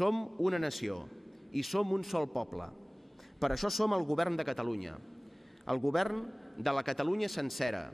Som una nació i som un sol poble. Per això som el govern de Catalunya, el govern de la Catalunya sencera,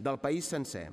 del país sencer.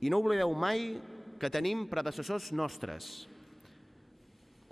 I no oblideu mai que tenim predecessors nostres,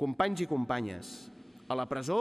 companys i companyes, a la presó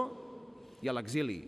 i a l'exili,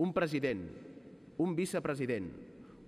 un president, un vicepresident,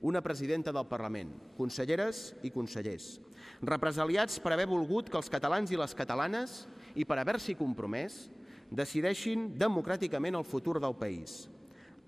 una presidenta del Parlament, conselleres i consellers, represaliats per haver volgut que els catalans i les catalanes i per haver-s'hi compromès decideixin democràticament el futur del país.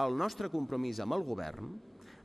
El nostre compromís amb el govern,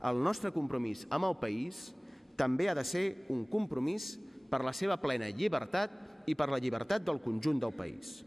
el nostre compromís amb el país, també ha de ser un compromís per la seva plena llibertat i per la llibertat del conjunt del país.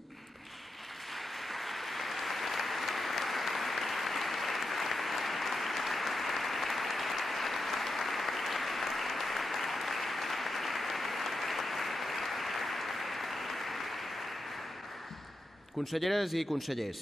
Conselleres i consellers,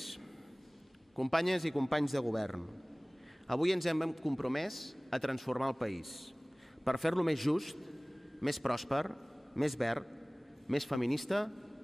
companyes i companys de govern, avui ens hem compromès a transformar el país per fer-lo més just, més pròsper, més verd, més feminista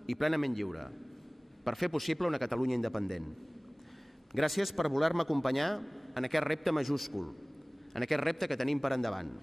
i plenament lliure, per fer possible una Catalunya independent. Gràcies per voler-me acompanyar en aquest repte majúscul, en aquest repte que tenim per endavant.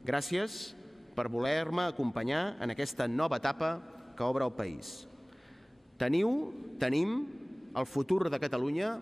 Gràcies per voler-me acompanyar en aquesta nova etapa que obre el país. Teniu, tenim el futur de Catalunya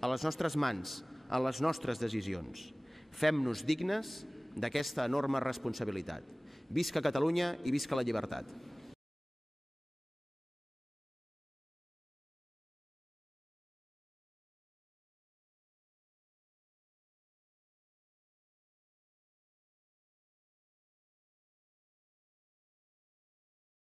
a les nostres mans, a les nostres decisions. Fem-nos dignes d'aquesta enorme responsabilitat. Visca Catalunya i visca la llibertat.